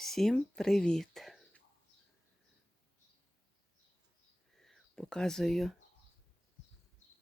Всім привіт! Показую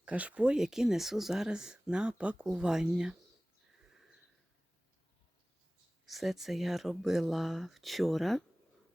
кашпо, які несу зараз на пакування. Все це я робила вчора,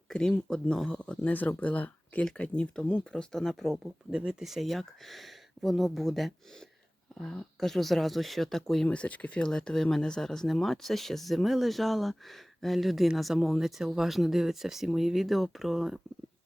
крім одного. Одне зробила кілька днів тому, просто на пробу, подивитися, як воно буде. Кажу зразу, що такої мисочки фіолетової в мене зараз нема. Це ще з зими лежала. Е, Людина, замовниця, уважно дивиться всі мої відео про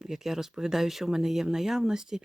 як я розповідаю, що в мене є в наявності.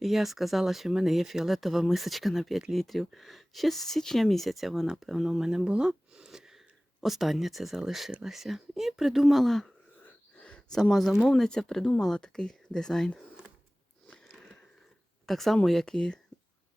І я сказала, що в мене є фіолетова мисочка на 5 літрів. Ще з січня місяця вона, певно, в мене була. Остання це залишилася. І придумала, сама замовниця придумала такий дизайн. Так само, як і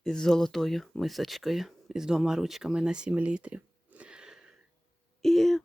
із золотою мисочкою, із двома ручками на 7 літрів. І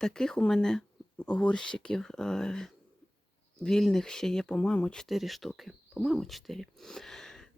таких у мене горщиків е, вільних ще є, по-моєму, 4 штуки. По-моєму, 4.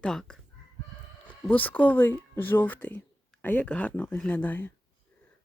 Так. Бусковий жовтий. А як гарно виглядає.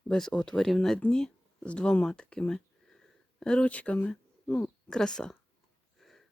Без отворів на дні, з двома такими ручками. Ну, краса.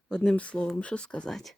Одним словом, що сказати.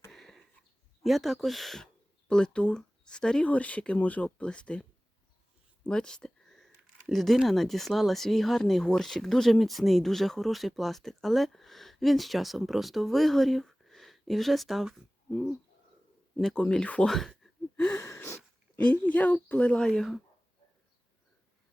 Я також плету. Старі горщики можу обплести. Бачите? Людина надіслала свій гарний горщик, дуже міцний, дуже хороший пластик, але він з часом просто вигорів і вже став ну, не комільфо. І я обплела його.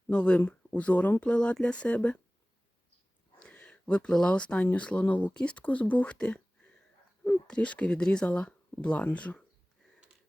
Новим узором плела для себе. Виплела останню слонову кістку з бухти, ну, трішки відрізала бланжу.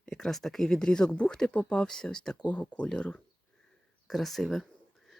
Якраз такий відрізок бухти попався ось такого кольору. Красиве.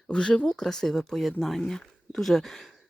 Вживу красиве поєднання. Дуже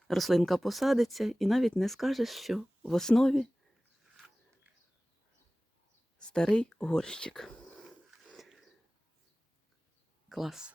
рослинка посадиться і навіть не скажеш, що в основі старий горщик. Клас.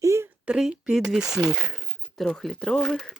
І три підвісних трьохлітрових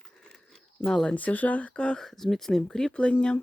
на ланцюжках з міцним кріпленням.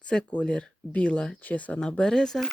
Це колір біла чесана береза.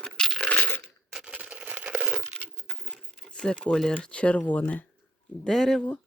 Це колір червоне дерево.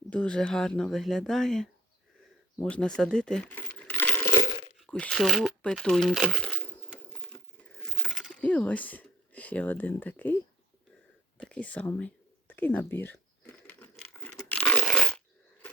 Дуже гарно виглядає. Можна садити кущову петуньку. І ось ще один такий, такий самий, такий набір.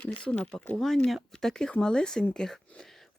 Несу на пакування. В таких малесеньких,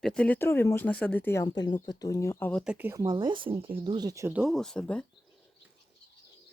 п'ятилітрові можна садити ямпельну петуню, а в таких малесеньких дуже чудово себе.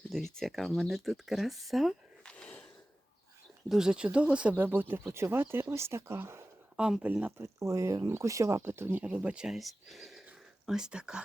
Дивіться, яка в мене тут краса. Дуже чудово себе будете почувати. Ось така ампельна. Ой, кущова петунія, вибачаюсь. Ось така.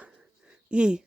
Їй,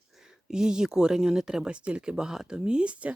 її кореню не треба стільки багато місця,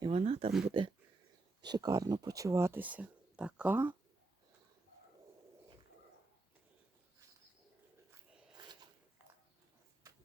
і вона там буде шикарно почуватися. Така.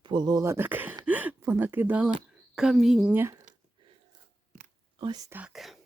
Полола так понакидала каміння. Ось так.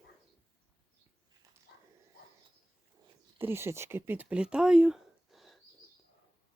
Трішечки підплітаю.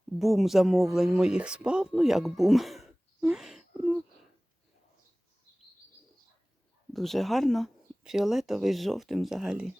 Бум замовлень моїх спав. Ну, як бум. Ну, Дуже гарно. Фіолетовий з жовтим взагалі.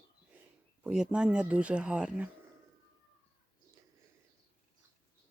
Поєднання дуже гарне.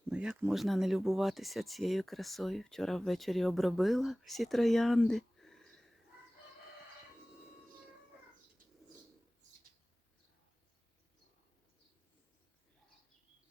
Ну, як можна не любуватися цією красою? Вчора ввечері обробила всі троянди.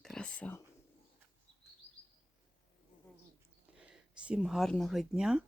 Краса. Всім гарного дня.